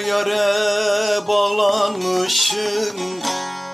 yare bağlanmışım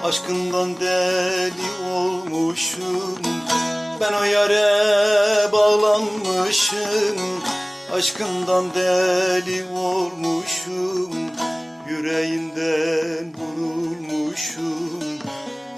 Aşkından deli olmuşum. Ben o yare bağlanmışım Aşkından deli olmuşum. Yüreğimden vurulmuşum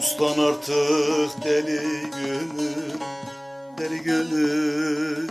Ustan artık deli gönül Deli gönül.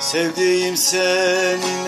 Sevdiğim senin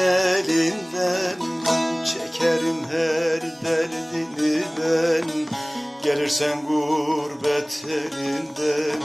Gelirsen gurbet elinden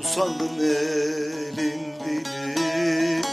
Usandım elin dilim.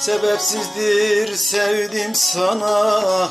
Sebepsizdir sevdim sana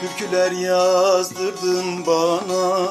Türküler yazdırdın bana.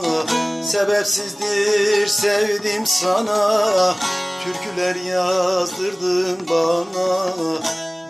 Sebepsizdir sevdim sana. Türküler yazdırdın bana.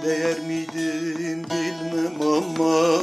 Değer miydin bilmem ama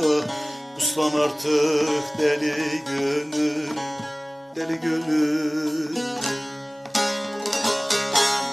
Uslan artık deli gönül Deli gönül.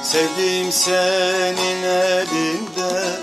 Sevdiğim senin elinden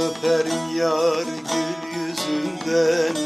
Öperim yar gül yüzünden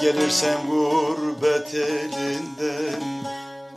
Gelirsen gurbet elinden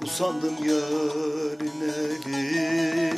Usandım yarın elinden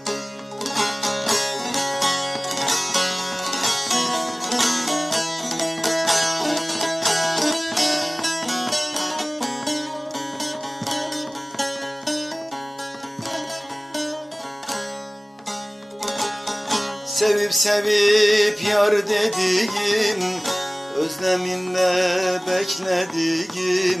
Sevip sevip yar dediğim Özleminle beklediğim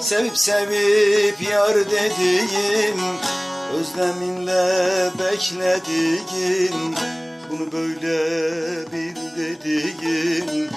Sevip sevip yar dediğim Özleminle beklediğim Bunu böyle bil dediğim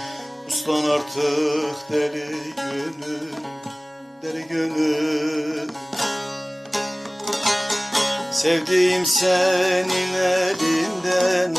Uslan artık deli gönül Deli gönül. Sevdiğim senin elinden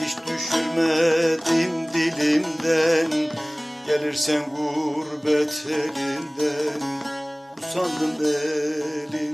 Hiç düşürmedim dilimden Gelirsen gurbet elinden. Usandım ben